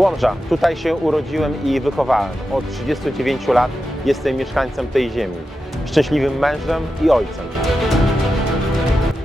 Łomża. Tutaj się urodziłem i wychowałem. Od 39 lat jestem mieszkańcem tej ziemi. Szczęśliwym mężem i ojcem.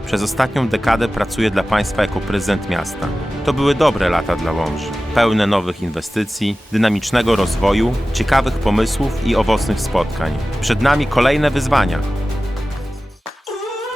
Przez ostatnią dekadę pracuję dla państwa jako prezydent miasta. To były dobre lata dla Łomży. Pełne nowych inwestycji, dynamicznego rozwoju, ciekawych pomysłów i owocnych spotkań. Przed nami kolejne wyzwania.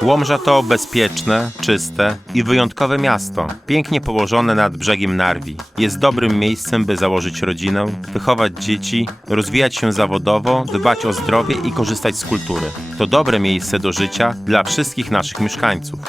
Łomża to bezpieczne, czyste i wyjątkowe miasto, pięknie położone nad brzegiem Narwi. Jest dobrym miejscem, by założyć rodzinę, wychować dzieci, rozwijać się zawodowo, dbać o zdrowie i korzystać z kultury. To dobre miejsce do życia dla wszystkich naszych mieszkańców.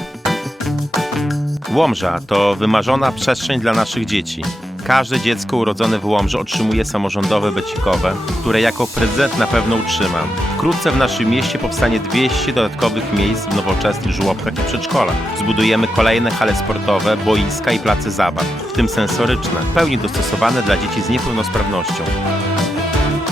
Łomża to wymarzona przestrzeń dla naszych dzieci. Każde dziecko urodzone w Łomży otrzymuje samorządowe becikowe, które jako prezydent na pewno utrzymam. Wkrótce w naszym mieście powstanie 200 dodatkowych miejsc w nowoczesnych żłobkach i przedszkolach. Zbudujemy kolejne hale sportowe, boiska i place zabaw, w tym sensoryczne, w pełni dostosowane dla dzieci z niepełnosprawnością.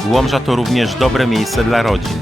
Łomża to również dobre miejsce dla rodzin.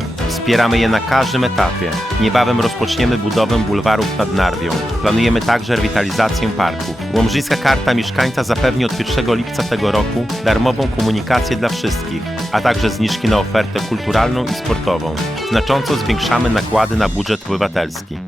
Wspieramy je na każdym etapie. Niebawem rozpoczniemy budowę bulwarów nad Narwią. Planujemy także rewitalizację parków. Łomżyńska Karta Mieszkańca zapewni od 1 lipca tego roku darmową komunikację dla wszystkich, a także zniżki na ofertę kulturalną i sportową. Znacząco zwiększamy nakłady na budżet obywatelski.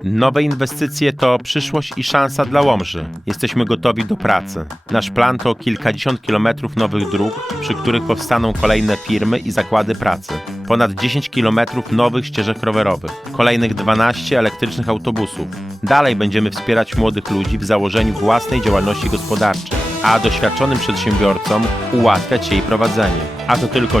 Nowe inwestycje to przyszłość i szansa dla Łomży. Jesteśmy gotowi do pracy. Nasz plan to kilkadziesiąt kilometrów nowych dróg, przy których powstaną kolejne firmy i zakłady pracy. Ponad 10 kilometrów nowych ścieżek rowerowych. Kolejnych 12 elektrycznych autobusów. Dalej będziemy wspierać młodych ludzi w założeniu własnej działalności gospodarczej, a doświadczonym przedsiębiorcom ułatwiać jej prowadzenie. A to tylko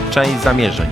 część zamierzeń.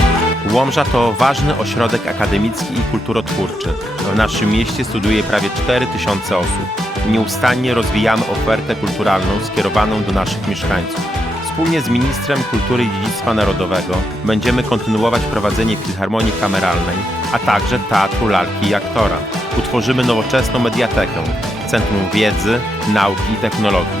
Łomża to ważny ośrodek akademicki i kulturotwórczy. W naszym mieście studiuje prawie 4000 osób. Nieustannie rozwijamy ofertę kulturalną skierowaną do naszych mieszkańców. Wspólnie z Ministrem Kultury i Dziedzictwa Narodowego będziemy kontynuować prowadzenie Filharmonii Kameralnej, a także Teatru Lalki i Aktora. Utworzymy nowoczesną mediatekę, Centrum Wiedzy, Nauki i Technologii.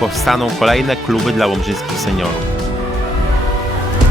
Powstaną kolejne kluby dla łomżyńskich seniorów.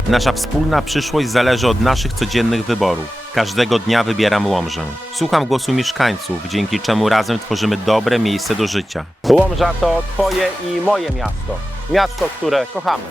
Nasza wspólna przyszłość zależy od naszych codziennych wyborów. Każdego dnia wybieram Łomżę. Słucham głosu mieszkańców, dzięki czemu razem tworzymy dobre miejsce do życia. Łomża to Twoje i moje miasto. Miasto, które kochamy.